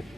นะ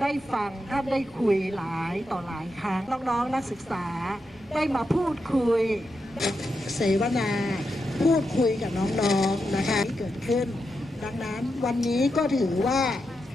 ได้ฟังท่านได้คุยหลายต่อหลายครั้งน้องๆนักศึกษาได้มาพูดคุย เสวนาพูดคุยกับน้องๆนะคะที่เกิดขึ้น ดังนั้นวันนี้ก็ถือว่า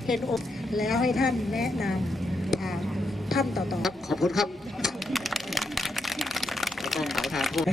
เป็นโอกาสแล้วให้ท่านแนะนำอ่า ท่านต่อๆขอบคุณครับต้องขอทานพูด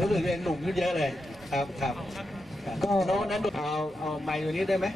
รู้สึกเป็นหนุ่มขึ้นเยอะเลย ครับครับก็น้องนั้นเอาเอาไมค์ตัวนี้ได้ไหม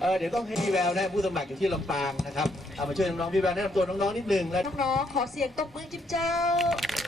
เออเดี๋ยวต้องให้พี่แววนะผู้สมัครอยู่ที่ลำปางนะครับ เอามาช่วยน้องๆพี่แววแนะนำตัวน้องๆนิดนึงแล้วน้องๆขอเสียงตบมือจิ้มเจ้าวัน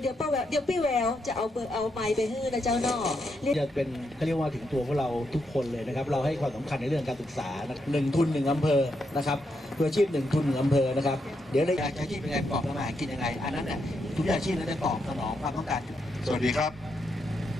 เดี๋ยวป้าแววเดี๋ยวพี่แววจะเอาเบอร์เอาไมค์ไปฮื้อนะเจ้าเนอเรียกจะเป็นเขาเรียกว่าถึงตัวพวกเราทุกคนเลยนะครับ เราให้ความสำคัญในเรื่องการศึกษานะหนึ่งทุนหนึ่งอำเภอนะครับเพื่ออาชีพหนึ่งทุนหนึ่งอำเภอนะครับ เดี๋ยวเลยอาชีพเป็นไงประกอบอาหารกินยังไง อันนั้นเนี่ยทุกอาชีพนั้นจะตอบสนองความต้องการ สวัสดีครับ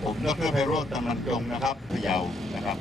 ผมดรไพโรจน์ตำนันจงนะครับพะเยานะครับ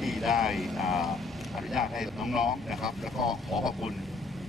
ที่ได้อ่าอนุญาตให้น้องๆนะครับ แล้วก็ขอขอบคุณ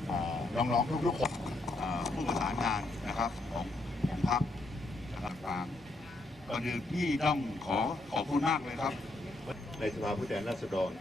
อ่าน้องๆทุกๆคนอ่าผู้ประสานงานนะครับของ ของพรรคต่างๆก่อนอื่นที่ต้องขอขอบคุณมากเลยครับ ในสภาผู้แทนราษฎร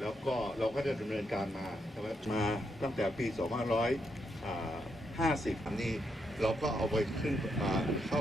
แล้วก็เราก็ได้ดำเนินการมามาตั้งแต่ปี 2550อันนี้เราก็เอาไปขึ้นมาเข้า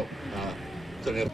เสนอ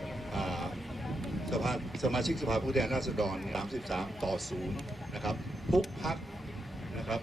สภาสมาชิกสภาผู้แทนราษฎร 33 ต่อ 0 นะครับทุกพักนะครับ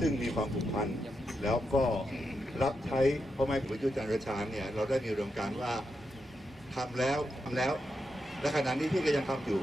ซึ่งมีความผูกพันแล้วก็ รับใช้พ่อแม่ของประยุทธ์จันทร์โอชานเนี่ยเราได้มีอุดมการว่าทำแล้วทำแล้ว และขณะนี้พี่ก็ยังทำอยู่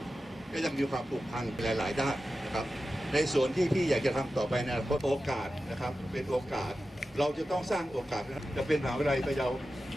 ก็ยังมีความผูกพันหลาย ๆ ด้านนะครับ ในส่วนที่พี่อยากจะทำต่อไปในอนาคตโอกาสนะครับ เป็นโอกาส เราจะต้องสร้างโอกาสนะจะเป็นมหาวิทยาลัยพะเยา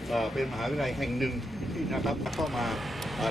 เอ่อเป็นมหาวิทยาลัยแห่งหนึ่งที่นะครับเข้ามา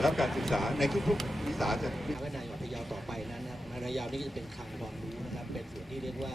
รับการศึกษาในทุกๆวิสาหกิจมหาวิทยาลัยพะเยาต่อไปนั้นนะครับมหาวิทยาลัยนี่ก็จะเป็นคลังความรู้นะครับ เป็นส่วนที่เรียกว่า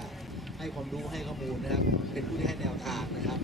ให้ความรู้ให้ข้อมูลนะครับ เป็นผู้ที่ให้แนวทางนะครับ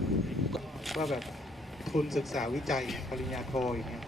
ว่าแบบทุนศึกษาวิจัยปริญญาโทอย่างเงี้ย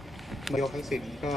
มายกทักษิณก็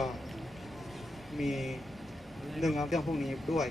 มีเรื่องเรื่องพวกนี้ด้วย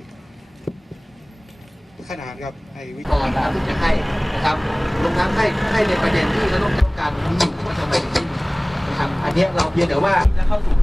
ขนาดกับไอ้วิก่อนนะครับที่จะให้นะครับรวมทั้งให้ให้ในประเด็นที่เราต้องการมีอยู่ว่าทำไมถึงนะครับอันนี้เราเพียงแต่ว่าจะเข้าสู่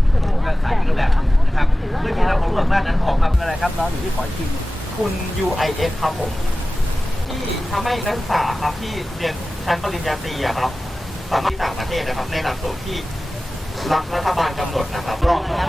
การขายรูปแบบนะครับเมื่อกี้เราของร่วมบ้านนั้นออกมาเป็นอะไรครับน้องอยู่ที่ขอชิมคุณ UIS ครับผม ที่ทำให้นักศึกษาครับที่เรียนชั้นปริญญาตรีอะครับสามารถที่ต่างประเทศนะครับ ในหลักสูตรที่รัฐรัฐบาลกำหนดนะครับหลอกนะครับ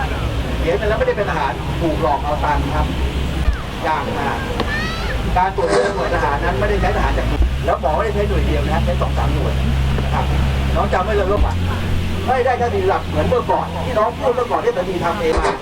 เขียนไปแล้วไม่ได้เป็นทหารถูกหลอกเอาตังค์ครับ อยากมากการตรวจเลือดหน่วยทหารนั้นไม่ได้ใช้ทหารจากแล้วหมอไม่ได้ใช้หน่วยเดียวนะครับใช้สองสามหน่วยนะครับน้องจำไว้เลยว่าไม่ได้คดีหลักเหมือนเมื่อก่อนที่น้องพูดเมื่อก่อนที่ตนีทำเองมา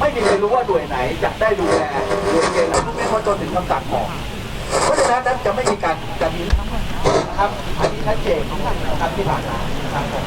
ไม่มีใครรู้ว่าหน่วยไหนจะได้ดูแลหน่วยเกณฑ์แล้วไม่พอจนถึงคำสั่งของ เพราะฉะนั้นนั้นจะไม่มีการจะมีนะครับอันนี้ชัดเจนนะครับที่ผ่านมาครับผม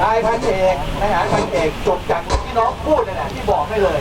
นายพันเอกนายหารพันเอกจบจากที่น้องพูดนั่นแหละที่บอกให้เลย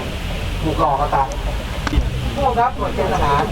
ถูกหลอกเอาตังค์ผู้รับหน่วยเกณฑ์ทหาร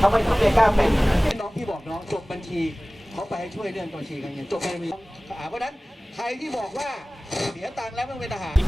ทำไมถึงไม่กล้าเป็นน้องพี่บอกน้องจบบัญชีเขาไปช่วยเรื่องบัญชีการเงินจบบัญชีเพราะฉะนั้นใครที่บอกว่าเสียตังค์แล้วไม่เป็นทหาร กิ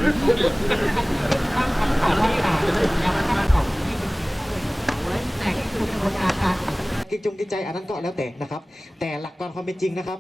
จ จงกิจใจอันนั้นก็แล้วแต่นะครับ แต่หลักการความเป็นจริงนะครับ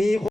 มี